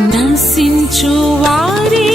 నశించు వారి